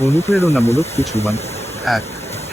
অনুপ্রেরণামূলক কিছু বান। এক,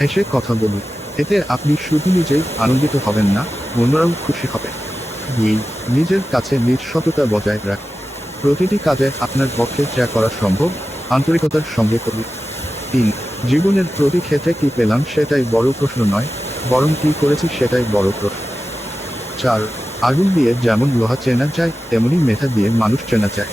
হেসে কথা বলুন। এতে আপনি শুধু নিজেই আনন্দিত হবেন না, অন্যরাও খুশি হবে। দুই, নিজের কাছে নিজ সততা বজায় রাখ। প্রতিটি কাজে আপনার পক্ষে যা করা সম্ভব, আন্তরিকতার সঙ্গে করুন। তিন, জীবনের প্রতি ক্ষেত্রে কি পেলাম সেটাই বড় প্রশ্ন নয়, বরং কি করেছি সেটাই বড় প্রশ্ন। চার, আগুন দিয়ে যেমন লোহা চেনা যায়, তেমনি মেধা দিয়ে মানুষ চেনা যায়।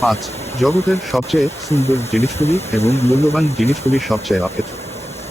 পাঁচ জগতের সবচেয়ে সুন্দর জিনিসগুলি এবং মূল্যবান জিনিসগুলি সবচেয়ে অপেক্ষ।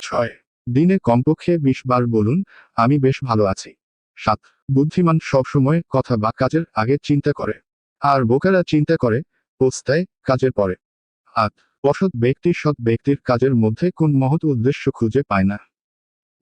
ছয়। দিনে কমপক্ষে বিশ বার বলুন আমি বেশ ভালো আছি। সাত। বুদ্ধিমান সবসময় কথা বা কাজের আগে চিন্তা করে। আর বোকারা চিন্তা করে পোস্তায় কাজের পরে। আট। অসৎ ব্যক্তি সৎ ব্যক্তির কাজের মধ্যে কোন মহৎ উদ্দেশ্য খুঁজে পায় না।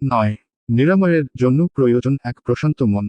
নয়। নিরাময়ের জন্য প্রয়োজন এক প্রশান্ত মন।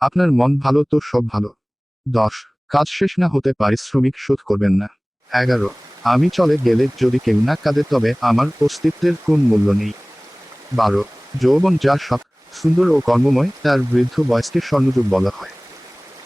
আপনার মন ভালো তো সব ভালো। দশ। কাজ শেষ না হতে পারিশ্রমিক শোধ করবেন না। এগারো। আমি চলে গেলে যদি কেউ না কাঁদে তবে আমার অস্তিত্বের কোন মূল্য নেই। বারো। যৌবন যা শখ, সুন্দর ও কর্মময়, তার বৃদ্ধ বয়সকে স্বর্ণযুগ বলা হয়।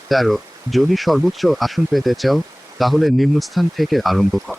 তেরো। যদি সর্বোচ্চ আসন পেতে চাও, তাহলে নিম্নস্থান থেকে আরম্ভ কর।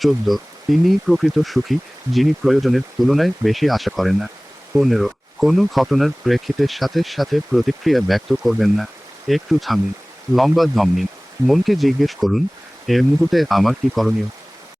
চোদ্দ। তিনি প্রকৃত সুখী, যিনি প্রয়োজনের তুলনায় বেশি আশা করেন না। পনেরো। কোনো ঘটনার প্রেক্ষিতের সাথে সাথে প্রতিক্রিয়া ব্যক্ত করবেন না। একটু থামুন। লম্বা দম নিন। মনকে জিজ্ঞেস করুন এর মুহূর্তে আমার কি করণীয়?